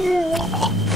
Yeah.